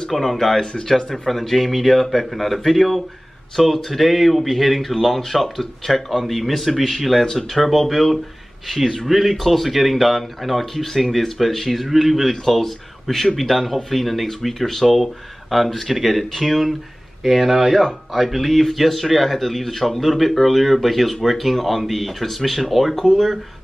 is going on guys? It's Justin from the J Media back with another video. So today we'll be heading to Long Shop to check on the Mitsubishi Lancer Turbo build. She's really close to getting done. I know I keep saying this but she's really really close. We should be done hopefully in the next week or so. I'm just gonna get it tuned. And uh, yeah, I believe yesterday I had to leave the shop a little bit earlier, but he was working on the transmission oil cooler.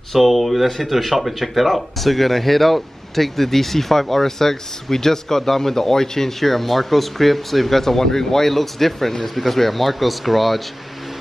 So let's head to the shop and check that out. So gonna head out take the DC5 RSX. We just got done with the oil change here at Marco's crib. So if you guys are wondering why it looks different, it's because we're at Marco's garage.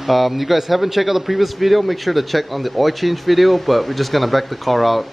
Um, you guys haven't checked out the previous video, make sure to check on the oil change video, but we're just gonna back the car out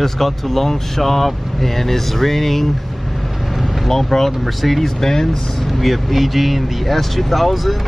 just got to long shop and it's raining. Long brought the mercedes-benz we have aj in the s2000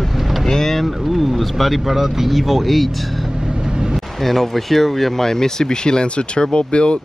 and ooh his buddy brought out the evo 8 and over here we have my mitsubishi lancer turbo build.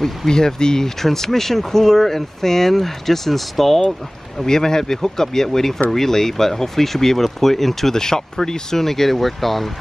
We, we have the transmission cooler and fan just installed. We haven't had the hookup yet waiting for relay but hopefully should be able to put it into the shop pretty soon and get it worked on.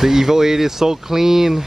The evo 8 is so clean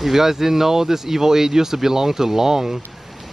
if you guys didn't know this Evo 8 used to belong to Long.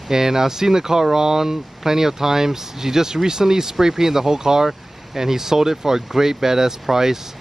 And I've seen the car on plenty of times. She just recently spray painted the whole car and he sold it for a great badass price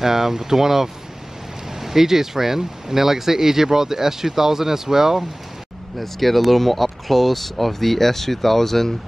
um, to one of AJ's friend. And then like I said AJ brought the S2000 as well. Let's get a little more up close of the S2000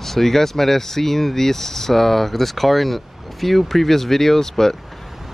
so you guys might have seen this uh, this car in a few previous videos but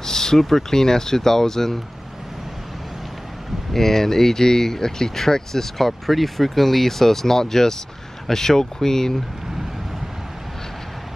super clean S2000 and AJ actually tracks this car pretty frequently so it's not just a show queen.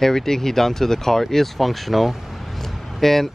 Everything he done to the car is functional. And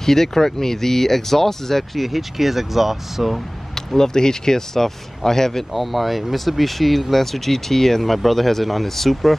he did correct me the exhaust is actually a HKS exhaust so love the HKS stuff. I have it on my Mitsubishi Lancer GT and my brother has it on his Supra.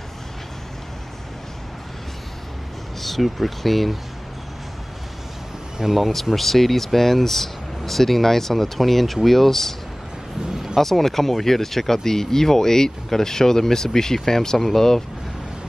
Super clean. And Long's Mercedes-Benz sitting nice on the 20 inch wheels. I also want to come over here to check out the Evo 8 gotta show the Mitsubishi fam some love.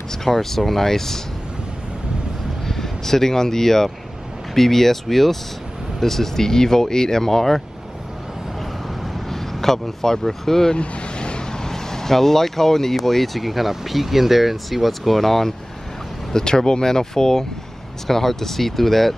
This car is so nice. Sitting on the uh, BBS wheels. This is the Evo 8 MR carbon fiber hood. I like how in the Evo 8 you can kind of peek in there and see what's going on. The turbo manifold. It's kind of hard to see through that.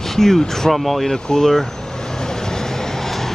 Huge mount intercooler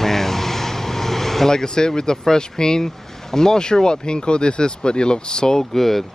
man. And like I said with the fresh paint I'm not sure what paint code this is but it looks so good.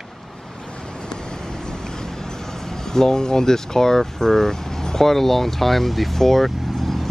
Long on this car for quite a long time before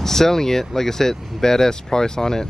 selling it. Like I said badass price on it.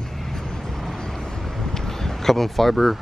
Carbon fiber.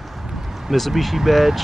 Mitsubishi badge.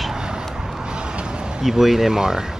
Evo 8 MR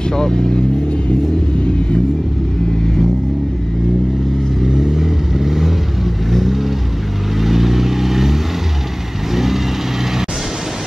shop.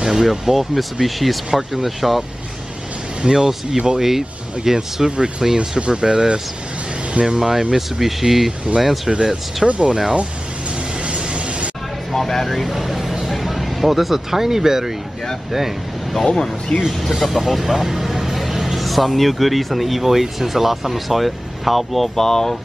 And we have both Mitsubishis parked in the shop. Neil's Evo 8, again super clean, super badass. And then my Mitsubishi Lancer that's turbo now. Small battery. Oh, that's a tiny battery. Yeah. Dang. The old one was huge, it took up the whole spot some new goodies on the Evo 8 since the last time I saw it. Power blow valve,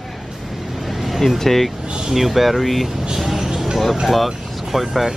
intake, new battery, the plug, it's quite back.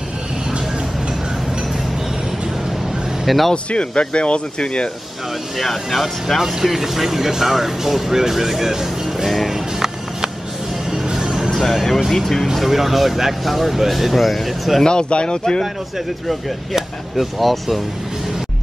And now it's tuned. Back then it wasn't tuned yet. No, yeah, now it's now it's tuned. It's making good power. It pulls really, really good. It's, uh, it was e-tuned, so we don't know exact power, but it's, right. it's uh, now it's dyno tuned. Dyno says it's real good. Yeah. That's awesome.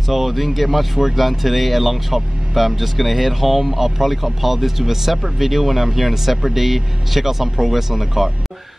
So didn't get much work done today at Long Shop but I'm just gonna head home. I'll probably compile this to a separate video when I'm here on a separate day check out some progress on the car.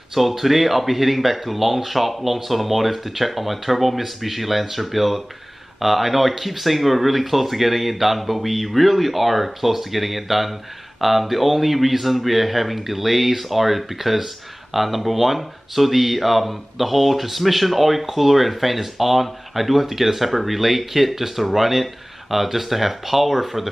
So today I'll be heading back to Long Shop, Long's Automotive to check on my turbo Mitsubishi Lancer build. Uh, I know I keep saying we're really close to getting it done, but we really are close to getting it done. Um, the only reason we're having delays are because uh, number one, so the um, the whole transmission, oil cooler, and fan is on. I do have to get a separate relay kit just to run it, uh, just to have power for the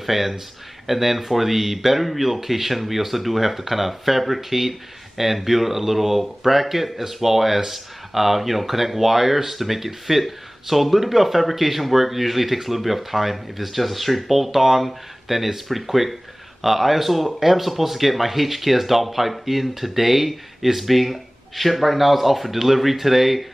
fans. And then for the battery relocation, we also do have to kind of fabricate and build a little bracket as well as uh, you know connect wires to make it fit. So a little bit of fabrication work usually takes a little bit of time. If it's just a straight bolt on, then it's pretty quick. Uh, I also am supposed to get my HKS downpipe in today. It's being shipped right now. It's out for delivery today.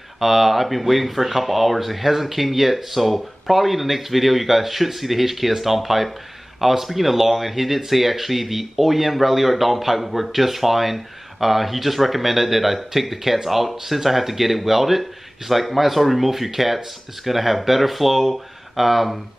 Uh, I've been waiting for a couple hours. It hasn't came yet. So probably in the next video, you guys should see the HKS downpipe. I was speaking to Long and he did say actually the OEM Ralliart downpipe would work just fine. Uh, he just recommended that I take the cats out since I have to get it welded. He's like, might as well remove your cats. It's gonna have better flow. Um,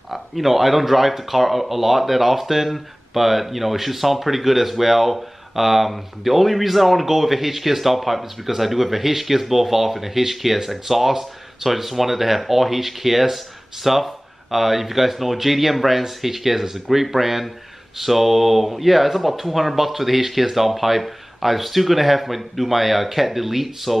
you know, I don't drive the car a, a, lot that often, but you know, it should sound pretty good as well. Um, the only reason I want to go with a HKS downpipe is because I do have a HKS blow valve and a HKS exhaust. So I just wanted to have all HKS stuff. Uh, if you guys know JDM brands, HKS is a great brand. So yeah, it's about 200 bucks for the HKS downpipe. I'm still gonna have my do my uh, cat delete so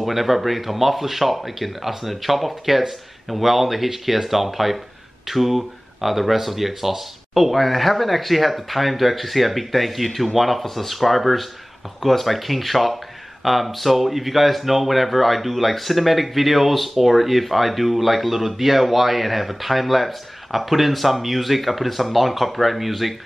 whenever I bring it to a muffler shop I can ask them to chop off the cats and weld the HKS downpipe to uh, the rest of the exhaust. Oh, I haven't actually had the time to actually say a big thank you to one of our subscribers, of course by King Shock. Um, so if you guys know whenever I do like cinematic videos or if I do like a little DIY and have a time lapse, I put in some music, I put in some non-copyright music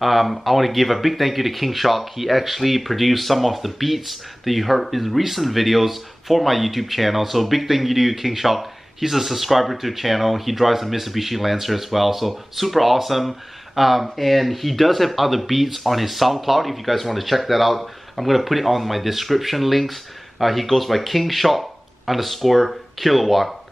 um, I want to give a big thank you to King Shock. He actually produced some of the beats that you heard in recent videos for my YouTube channel. So big thank you to you, King Shock. He's a subscriber to the channel. He drives a Mitsubishi Lancer as well. So super awesome. Um, and he does have other beats on his SoundCloud. If you guys want to check that out, I'm to put it on my description links. Uh, he goes by King Shock underscore kilowatt.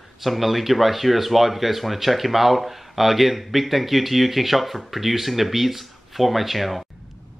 So I'm to link it right here as well if you guys want to check him out. Uh, again, big thank you to you, King Shock, for producing the beats for my channel.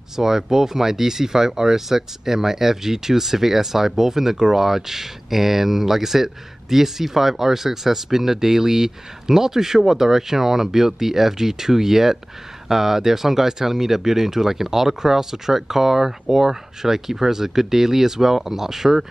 So I have both my DC5 RSX and my FG2 Civic Si both in the garage and like I said DC5 RSX has been the daily. Not too sure what direction I want to build the FG2 yet. Uh, there are some guys telling me to build it into like an autocross or track car or should I keep her as a good daily as well? I'm not sure.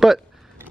But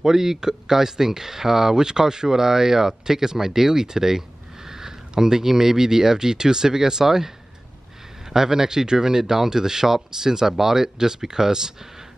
what do you guys think? Uh, which car should I uh, take as my daily today? I'm thinking maybe the FG2 Civic Si I haven't actually driven it down to the shop since I bought it just because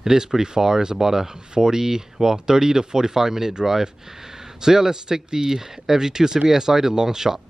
it is pretty far. It's about a 40, well 30 to 45 minute drive. So yeah, let's take the FG2 Civic Si to long shot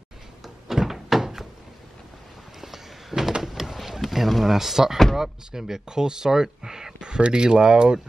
And I'm gonna start her up. It's gonna be a cold start, pretty loud.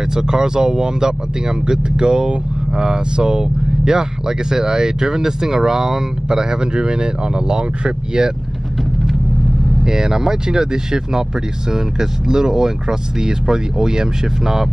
right so car's all warmed up i think i'm good to go uh, so yeah like i said i driven this thing around but i haven't driven it on a long trip yet. And i might change out this shift knob pretty soon because little oil and crusty is probably the OEM shift knob.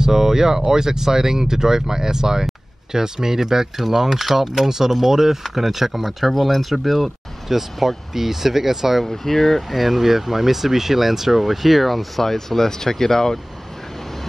So yeah always exciting to drive my SI just made it back to Long Shop Long's Automotive. Gonna check on my turbo Lancer build. Just parked the Civic Si over here and we have my Mitsubishi Lancer over here on the side so let's check it out.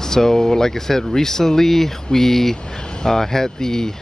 So like I said recently we uh, had the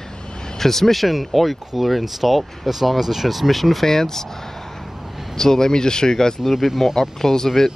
transmission oil cooler installed as long as the transmission fans. So let me just show you guys a little bit more up close of it.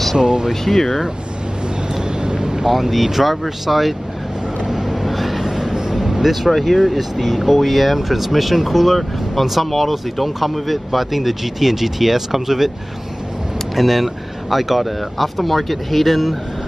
So over here on the driver's side this right here is the OEM transmission cooler. On some models they don't come with it but I think the GT and GTS comes with it. And then I got a aftermarket Hayden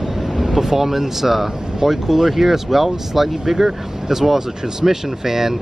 performance uh, oil cooler here as well slightly bigger as well as a transmission fan.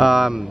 Um,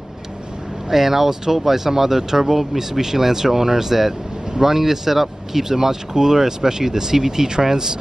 and I was told by some other turbo Mitsubishi Lancer owners that running this setup keeps it much cooler especially the CVT trans.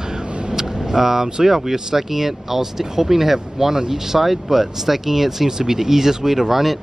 Um, so yeah we're stacking it. I was hoping to have one on each side but stacking it seems to be the easiest way to run it.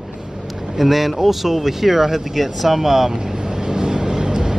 And then also over here I had to get some um,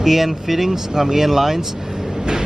AN fittings, um, AN lines,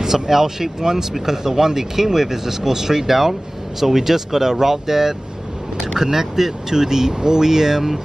some L-shaped ones because the one they came with is just go straight down. So we just gotta route that to connect it to the OEM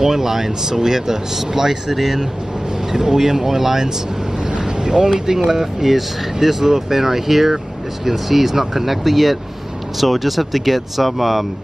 oil lines. So we have to splice it in to the OEM oil lines. The only thing left is this little fan right here. As you can see it's not connected yet. So just have to get some um,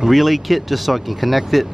relay kit just so I can connect it.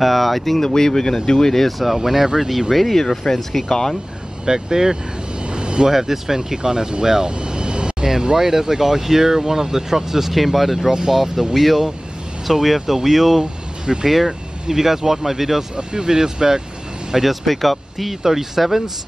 Uh, I think the way we're gonna do it is uh, whenever the radiator fans kick on back there we'll have this fan kick on as well. And right as I got here one of the trucks just came by to drop off the wheel. So we have the wheel repair if you guys watch my videos a few videos back I just pick up TE37s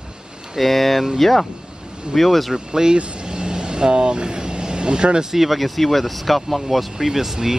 and yeah wheel is replaced. Um, I'm trying to see if I can see where the scuff mark was previously.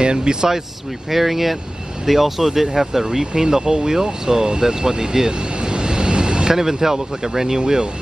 And besides repairing it they also did have to repaint the whole wheel so that's what they did can't even tell looks like a brand new wheel.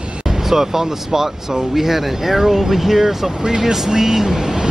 So I found the spot so we had an arrow over here. So previously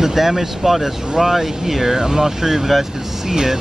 the damaged spot is right here. I'm not sure if you guys can see it.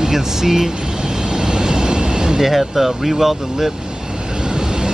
You can see they had to re-weld the lip.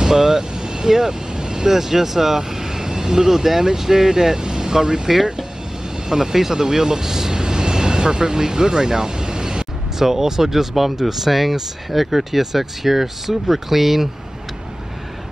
But yep there's just a little damage there that got repaired. From the face of the wheel looks perfectly good right now. So also just bumped to Sang's Acura TSX here super clean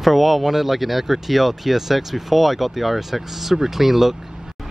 for a while I wanted like an Acura TL TSX before I got the RSX super clean look.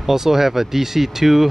Also have a DC2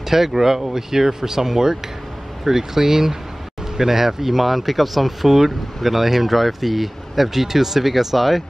Integra over here for some work. Pretty clean. Gonna have Iman pick up some food. We're gonna let him drive the FG2 Civic Si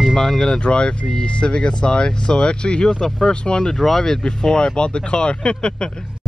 Iman gonna drive the Civic Si so actually he was the first one to drive it before I bought the car.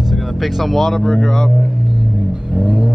So gonna pick some Whataburger up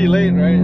pretty late right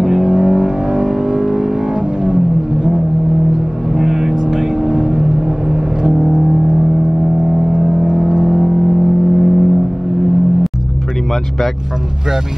pretty much back from grabbing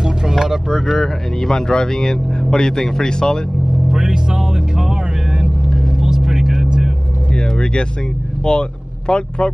food from Whataburger and Iman driving it. What do you think? Pretty solid? Pretty solid car, man. Pulls pretty good too. Yeah, we're guessing. Well, pro pro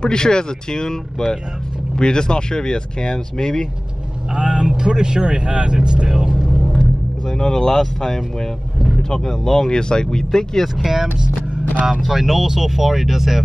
pretty sure it has a tune, but Yeah. we're just not sure if he has cams. Maybe I'm pretty sure he has it still. because I know the last time when we are talking along, he's like, we think he has cams. Um, so I know so far he does have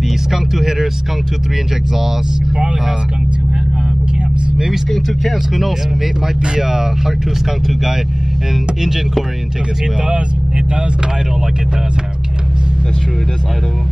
the Skunk 2 header, Skunk 2 3-inch exhaust. Probably has uh, skunk two uh, cams. Maybe Skunk 2 cams, who knows? Yeah. May, might be a Heart 2 Skunk 2 guy and engine core intake as it well. does. It does idle like it does have cams. That's true, it is idle.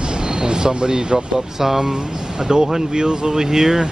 And somebody dropped up some Advan wheels over here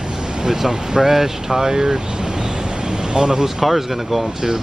with some fresh tires. I don't know whose car is gonna go into.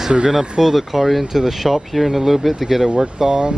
So we're gonna pull the car into the shop here in a little bit to get it worked on.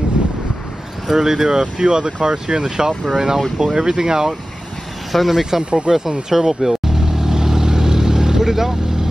Early there were a few other cars here in the shop, but right now we pull everything out. Time to make some progress on the turbo build. Put it down.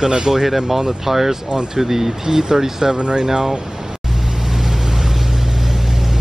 Gonna go ahead and mount the tires onto the TE37 right now.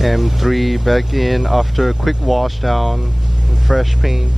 M3 back in after a quick wash down and fresh paint.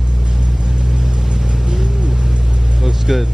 Ooh, looks good.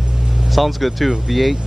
Sounds good too, V8.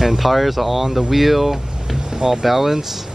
And tires are on the wheel, all balanced.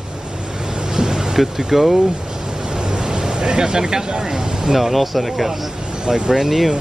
Good to go. You got center caps on? No, no center caps. Like brand new.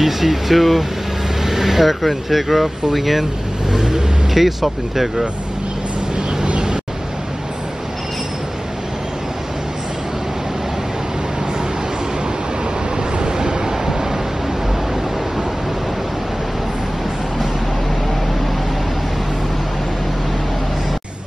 DC2 Acura Integra pulling in. K-Swap Integra.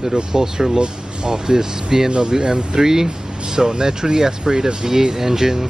Little closer look of this BMW M3. So naturally aspirated V8 engine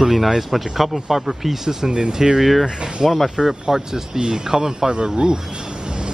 really nice bunch of carbon fiber pieces in the interior. One of my favorite parts is the carbon fiber roof.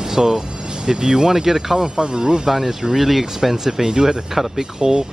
So if you want to get a carbon fiber roof done it's really expensive and you do have to cut a big hole.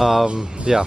Um, yeah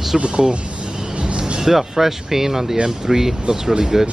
super cool. So yeah fresh paint on the M3 looks really good.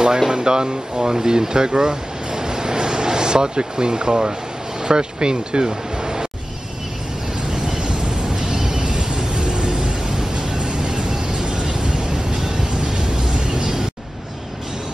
Alignment done on the Integra such a clean car. Fresh paint too.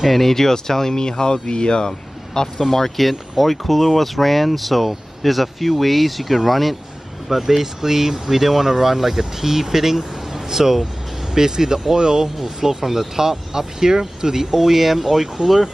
And AJ was telling me how the uh, aftermarket oil cooler was ran so there's a few ways you can run it. But basically we didn't want to run like a T fitting. So basically the oil will flow from the top up here to the OEM oil cooler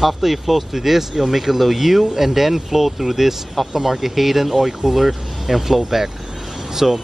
after it flows to this it'll make a little U and then flow through this aftermarket Hayden oil cooler and flow back. So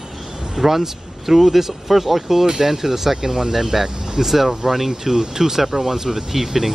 runs through this first oil cooler then to the second one then back instead of running to two separate ones with a T fitting.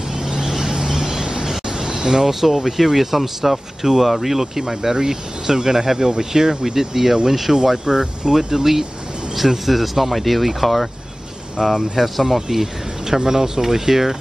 And also over here we have some stuff to uh, relocate my battery. So we're gonna have it over here. We did the uh, windshield wiper fluid delete since this is not my daily car. Um, have some of the terminals over here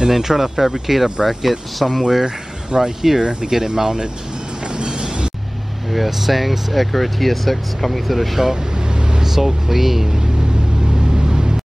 and then trying to fabricate a bracket somewhere right here to get it mounted. We got Sang's Acura TSX coming to the shop. So clean.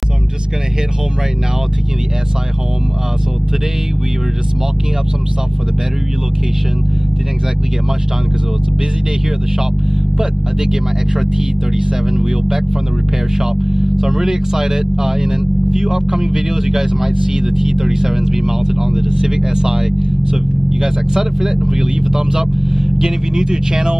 So I'm just gonna head home right now taking the SI home. Uh, so today we were just mocking up some stuff for the battery relocation didn't exactly get much done because it was a busy day here at the shop but I did get my extra TE37 wheel back from the repair shop. So I'm really excited uh, in a few upcoming videos you guys might see the TE37s be mounted onto the Civic Si. So if you guys are excited for that? Don't leave a thumbs up. Again if you're new to the channel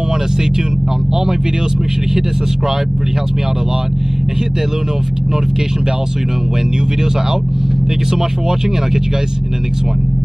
and want to stay tuned on all my videos make sure to hit that subscribe. Really helps me out a lot. And hit that little notif notification bell so you know when new videos are out. Thank you so much for watching and I'll catch you guys in the next one